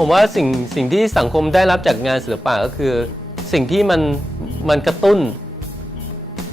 ผมว่าสิ่งสิ่งที่สังคมได้รับจากงานศิลปะก็คือ สิ่งที่มันมันกระตุ้น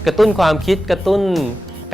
กระตุ้นความคิดกระตุ้น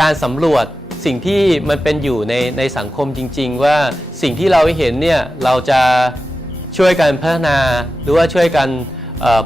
การสำรวจ สิ่งที่มันเป็นอยู่ในในสังคมจริง ๆ ว่าสิ่งที่เราเห็นเนี่ยเราจะช่วยกันพัฒนา หรือว่าช่วยกัน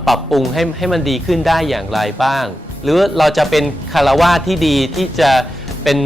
ปรับปรุงให้ให้มันดีขึ้นได้อย่างไรบ้าง หรือเราจะเป็นคารวาที่ดีที่จะเป็น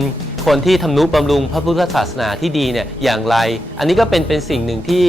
คนที่ทำนุบำรุงพระพุทธศาสนาที่ดีเนี่ยอย่างไร อันนี้ก็เป็นเป็นสิ่งหนึ่งที่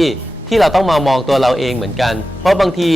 ที่เราต้องมามองตัวเราเองเหมือนกัน เพราะบางที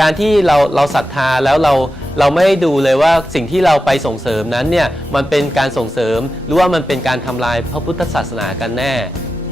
การที่เราเราศรัทธาแล้วเราเราไม่ดูเลยว่าสิ่งที่เราไปส่งเสริมนั้นเนี่ยมันเป็นการส่งเสริม หรือว่ามันเป็นการทำลายพระพุทธศาสนากันแน่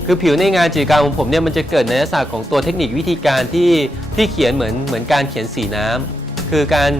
คือผิวในงานจิตรกรรมของผมเนี่ยมันจะเกิดในลักษณะของตัวเทคนิควิธีการที่ที่เขียนเหมือนเหมือนการเขียนสีน้ำคือการ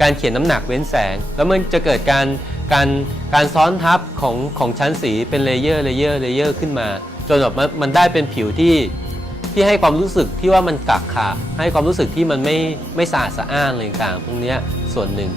การเขียนน้ำหนักเว้นแสง แล้วมันจะเกิดการการการซ้อนทับของของชั้นสีเป็นเลเยอร์เลเยอร์เลเยอร์ขึ้นมา จนแบบมันได้เป็นผิวที่ ที่ให้ความรู้สึกที่ว่ามันกักขาให้ความรู้สึกที่มันไม่ไม่สะอาดสะอ้านอะไรต่างๆพวกนี้ส่วนหนึ่ง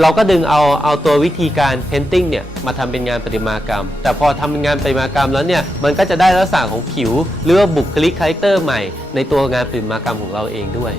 เราก็ดึงเอาเอาตัววิธีการเพนติ้งเนี่ยมาทำเป็นงานประติมากรรม แต่พอทำเป็นงานประติมากรรมแล้วเนี่ยมันก็จะได้ลักษณะของผิว หรือว่าบุคลิกคาแรคเตอร์ใหม่ ในตัวงานประติมากรรมของเราเองด้วย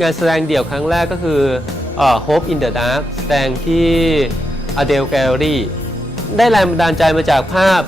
งานแสดงเดี่ยวครั้งแรกก็คือเอ่อ Hope in the Dark แสดงที่ Adele Gallery ได้แรงบันดาลใจมาจากภาพ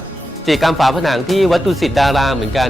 จิตกรรมฝาผนังที่วัดดุสิตดารามเหมือนกัน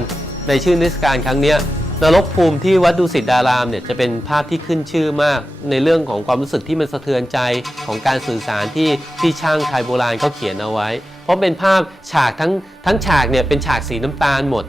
ในชื่อนิทรรศการครั้งนี้นรกภูมิที่วัดดุสิตดารามเนี่ยจะเป็นภาพที่ขึ้นชื่อมาก ในเรื่องของความรู้สึกที่มันสะเทือนใจของการสื่อสารที่ที่ช่างไทยโบราณเขาเขียนเอาไว้ เพราะเป็นภาพฉากทั้งทั้งฉากเนี่ยเป็นฉากสีน้ำตาลหมด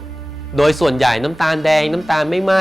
โดยส่วนใหญ่น้ำตาลแดงน้ำตาลไม่ไหม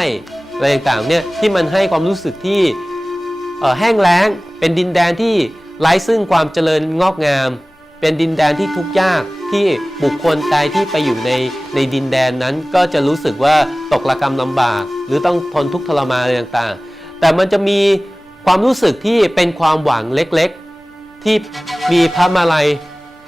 อะไรต่างๆเนี่ยที่มันให้ความรู้สึกที่แห้งแล้งเป็นดินแดนที่ ไร้ซึ่งความเจริญงอกงาม เป็นดินแดนที่ทุกข์ยากที่บุคคลใดที่ไปอยู่ในในดินแดนนั้น ก็จะรู้สึกว่าตกระกรรมลำบาก หรือต้องทนทุกข์ทรมานอะไรต่างๆ แต่มันจะมีความรู้สึกที่เป็นความหวังเล็กๆ ที่มีพระมาลัย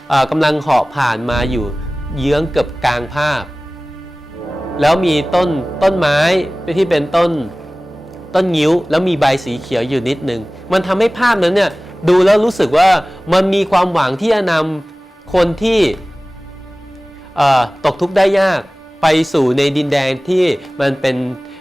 เอ่อกำลังเหาะผ่านมาอยู่เยื้องเกือบกลางภาพ แล้วมีต้นต้นไม้ที่เป็นต้นต้นงิ้ว แล้วมีใบสีเขียวอยู่นิดนึง มันทำให้ภาพนั้นเนี่ย ดูแล้วรู้สึกว่ามันมีความหวังที่จะนำคนที่ตกทุกข์ได้ยากไปสู่ในดินแดนที่มันเป็น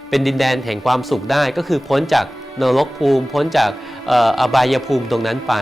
เป็นดินแดนแห่งความสุขได้ ก็คือพ้นจากนรกภูมิ พ้นจากอบายภูมิตรงนั้นไป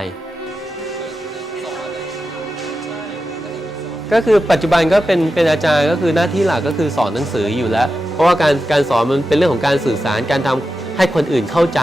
ก็คือปัจจุบันก็เป็นเป็นอาจารย์ก็คือหน้าที่หลักก็คือสอนหนังสืออยู่แล้ว เพราะว่าการการสอนมันเป็นเรื่องของการสื่อสารการทำให้คนอื่นเข้าใจ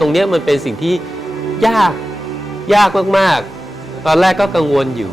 ตรงนี้มันเป็นสิ่งที่ยาก ยากมากๆ ตอนแรกก็กังวลอยู่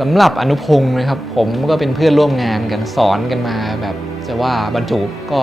สำหรับอนุพงศ์นะครับ ผมก็เป็นเพื่อนร่วมงานกันสอนกันมาแบบจะว่าบรรจุก็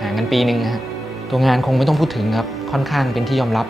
ห่างกันปีหนึ่งนะฮะตัวงานคงไม่ต้องพูดถึงครับ ค่อนข้างเป็นที่ยอมรับ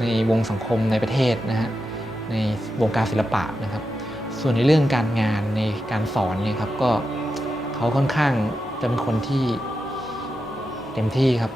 ในวงสังคมในประเทศนะฮะในวงการศิลปะนะครับ ส่วนในเรื่องการงานในการสอนเนี่ยครับก็เขาค่อนข้างจะเป็นคนที่เต็มที่ครับ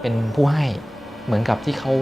เป็นผู้ให้ เหมือนกับที่เขา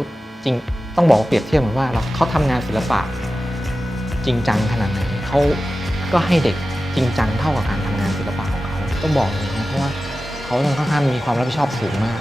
จริงต้องบอกเปรียบเทียบเหมือนว่าเราเขาทำงานศิลปะจริงจังขนาดไหนเขาก็ให้เด็กจริงจังเท่ากับการทำงานศิลปะของเขาต้องบอกเลยนะเพราะว่าเขาค่อนข้างมีความรับผิดชอบสูงมาก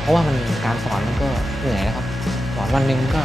เพราะว่ามันการสอนมันก็เหนื่อยนะครับสอนวันหนึ่งก็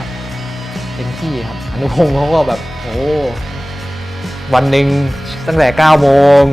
เต็มที่ครับอนุพงศ์เขาก็แบบโอ้วันหนึ่งตั้งแต่9โมง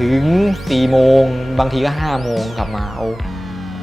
ถึง4โมงบางทีก็5โมงกลับมาเอา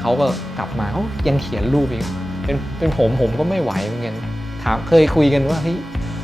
เขาก็กลับมาเขายังเขียนรูปอีกเป็นเป็นผมผมก็ไม่ไหวเหมือนกันถามเคยคุยกันว่าเฮ้ย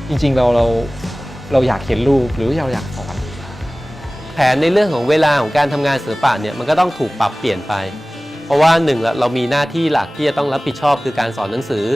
จริง ๆ เราเราเราอยากเขียนรูปหรือเราอยากสอนแผนในเรื่องของเวลาของการทำงานศิลปะเนี่ยมันก็ต้องถูกปรับเปลี่ยนไป เพราะว่าหนึ่งละเรามีหน้าที่หลักที่จะต้องรับผิดชอบคือการสอนหนังสือ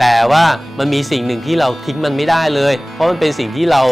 แต่ว่ามันมีสิ่งหนึ่งที่เราทิ้งมันไม่ได้เลย เพราะมันเป็นสิ่งที่เรา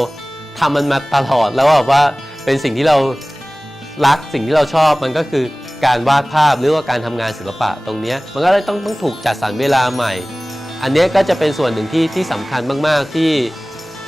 ทำมันมาตลอดแล้วแบบว่าเป็นสิ่งที่เรารักสิ่งที่เราชอบมันก็คือ การวาดภาพหรือว่าการทำงานศิลปะตรงนี้มันก็เลยต้องต้องถูกจัดสรรเวลาใหม่ อันนี้ก็จะเป็นส่วนหนึ่งที่ที่สำคัญมาก ๆ ที่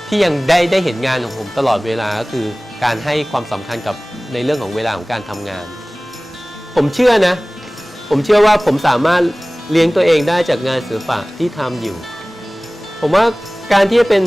ที่ยังได้ได้เห็นงานของผมตลอดเวลาก็คือการให้ความสำคัญกับในเรื่องของเวลาของการทำงาน ผมเชื่อนะ ผมเชื่อว่าผมสามารถเลี้ยงตัวเองได้จากงานศิลปะที่ทำอยู่ ผมว่าการที่จะเป็น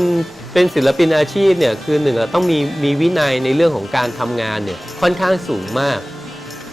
เป็นศิลปินอาชีพเนี่ยคือหนึ่งต้องมีมีวินัยในเรื่องของการทำงานเนี่ยค่อนข้างสูงมาก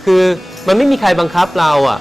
คือ มันไม่มีใครบังคับเราอะ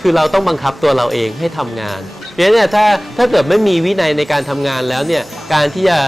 คือเราต้องบังคับตัวเราเองให้ทำงานเพราะฉะนั้นเนี่ยถ้าถ้าเกิดไม่มีวินัยในการทำงานแล้วเนี่ย การที่จะ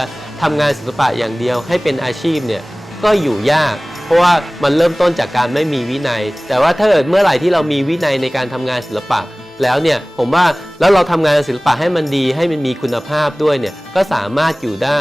ทำงานศิลปะอย่างเดียวให้เป็นอาชีพเนี่ยก็อยู่ยาก เพราะว่ามันเริ่มต้นจากการไม่มีวินัย แต่ว่าถ้าเกิดเมื่อไหร่ที่เรามีวินัยในการทำงานศิลปะแล้วเนี่ยผมว่าแล้วเราทำงานศิลปะให้มันดีให้มันมีคุณภาพด้วยเนี่ยก็สามารถอยู่ได้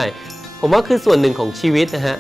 ผมว่าคือส่วนหนึ่งของชีวิตนะฮะ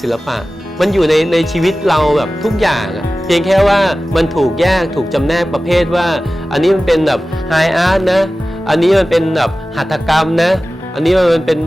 ศิลปะ มันอยู่ในในชีวิตเราแบบทุกอย่างอะ เพียงแค่ว่ามันถูกแยกถูกจำแนกประเภทว่า อันนี้มันเป็นแบบไฮอาร์ตนะ อันนี้มันเป็นแบบหัตถกรรมนะ อันนี้มันเป็น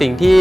สิ่งที่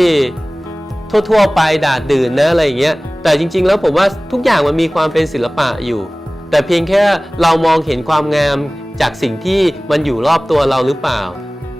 ทั่วๆไปดาดดื่นนะอะไรอย่างเงี้ยแต่จริง ๆ แล้วผมว่าทุกอย่างมันมีความเป็นศิลปะอยู่ แต่เพียงแค่เรามองเห็นความงามจากสิ่งที่มันอยู่รอบตัวเราหรือเปล่า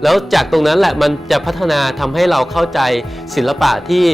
แล้วจากตรงนั้นแหละมันจะพัฒนาทำให้เราเข้าใจศิลปะที่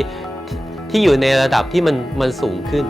ที่อยู่ในระดับที่มันมันสูงขึ้น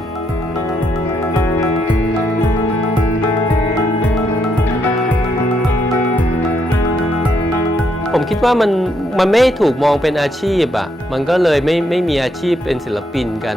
ผมคิดว่ามันมันไม่ถูกมองเป็นอาชีพอะ่ะมันก็เลยไม่ไม่มีอาชีพเป็นศิลปินกัน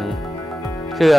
คือ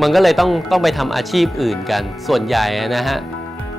มันก็เลยต้องต้องไปทำอาชีพอื่นกัน ส่วนใหญ่นะฮะ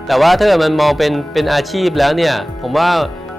แต่ว่าถ้าเกิดมันมองเป็นเป็นอาชีพแล้วเนี่ยผมว่า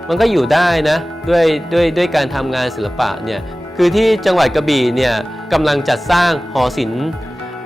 มันก็อยู่ได้นะด้วยด้วยด้วยการทำงานศิลปะเนี่ยคือที่จังหวัดกระบี่เนี่ยกำลังจัดสร้างหอศิลป์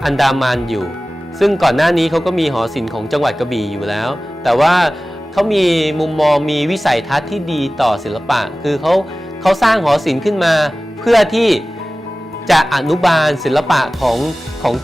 อันดามันอยู่ ซึ่งก่อนหน้านี้เขาก็มีหอศิลป์ของจังหวัดกระบี่อยู่แล้ว แต่ว่า เขามีมุมมองมีวิสัยทัศน์ที่ดีต่อศิลปะ คือเขาเขาสร้างหอศิลป์ขึ้นมา เพื่อที่จะอนุบาลศิลปะของของ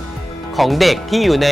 ของเด็กที่อยู่ใน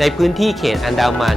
ในพื้นที่เขตอันดามัน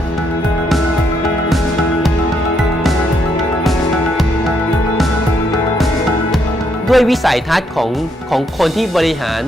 ด้วยวิสัยทัศน์ของของคนที่บริหาร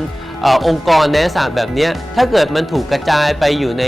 อองค์กรแนศาสตร์แบบนี้ถ้าเกิดมันถูกกระจายไปอยู่ใน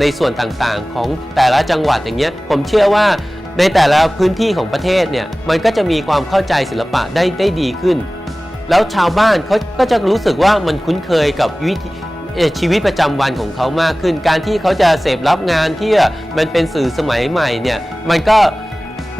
ในส่วนต่างๆ ของแต่ละจังหวัดอย่างเงี้ยผมเชื่อว่าในแต่ละพื้นที่ของประเทศเนี่ยมันก็จะมีความเข้าใจศิลปะได้ได้ดีขึ้น แล้วชาวบ้านเขาก็จะรู้สึกว่ามันคุ้นเคยกับวิถีชีวิตประจำวันของเขามากขึ้น การที่เขาจะเสพรับงานที่มันเป็นสื่อสมัยใหม่เนี่ยมันก็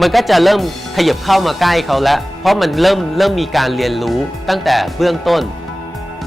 มันก็จะเริ่มขยับเข้ามาใกล้เขาแล้ว เพราะมันเริ่มเริ่มมีการเรียนรู้ตั้งแต่เบื้องต้น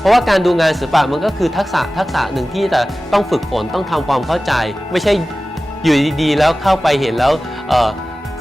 เพราะว่าการดูงานศิลปะมันก็คือทักษะทักษะหนึ่งที่จะต้องฝึกฝนต้องทำความเข้าใจ ไม่ใช่อยู่ดีๆ แล้วเข้าไปเห็นแล้ว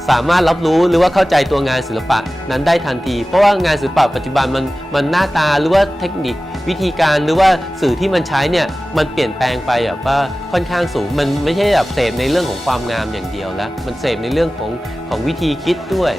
สามารถรับรู้หรือว่าเข้าใจตัวงานศิลปะนั้นได้ทันที เพราะว่างานศิลปะปัจจุบันมันมันหน้าตาหรือว่าเทคนิควิธีการหรือว่าสื่อที่มันใช้เนี่ยมันเปลี่ยนแปลงไปแบบว่าค่อนข้างสูง มันไม่ใช่แบบเสพในเรื่องของความงามอย่างเดียวแล้ว มันเสพในเรื่องของของวิธีคิดด้วย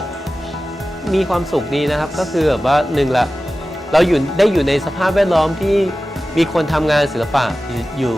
มีความสุขดีนะครับก็คือแบบว่าหนึ่งละ เราอยู่ได้อยู่ในสภาพแวดล้อมที่มีคนทำงานศิลปะอยู่อยู่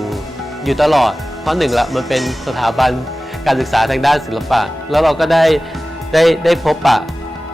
อยู่ตลอด เพราะหนึ่งละมันเป็นสถาบันการศึกษาทางด้านศิลปะ แล้วเราก็ได้ได้ได้พบปะ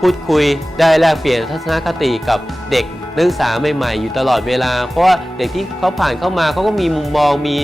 พูดคุยได้แลกเปลี่ยนทัศนคติกับเด็กนักศึกษาใหม่ๆ อยู่ตลอดเวลา เพราะว่าเด็กที่เขาผ่านเข้ามาเขาก็มีมุมมองมี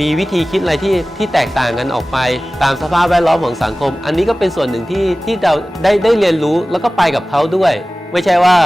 มีวิธีคิดอะไรที่ที่แตกต่างกันออกไปตามสภาพแวดล้อมของสังคม อันนี้ก็เป็นส่วนหนึ่งที่ที่เราได้ได้เรียนรู้แล้วก็ไปกับเขาด้วย ไม่ใช่ว่า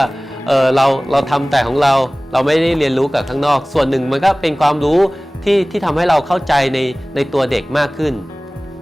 เออเราเราทำแต่ของเราเราไม่ได้เรียนรู้กับข้างนอก ส่วนหนึ่งมันก็เป็นความรู้ที่ที่ทำให้เราเข้าใจในในตัวเด็กมากขึ้น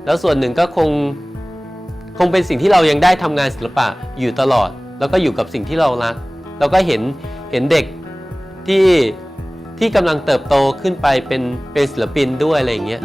แล้วส่วนหนึ่งก็คงคงเป็นสิ่งที่เรายังได้ทำงานศิลปะอยู่ตลอด แล้วก็อยู่กับสิ่งที่เรารักแล้วก็เห็นเห็นเด็กที่ที่กำลังเติบโตขึ้นไปเป็นเป็นศิลปินด้วยอะไรอย่างเงี้ย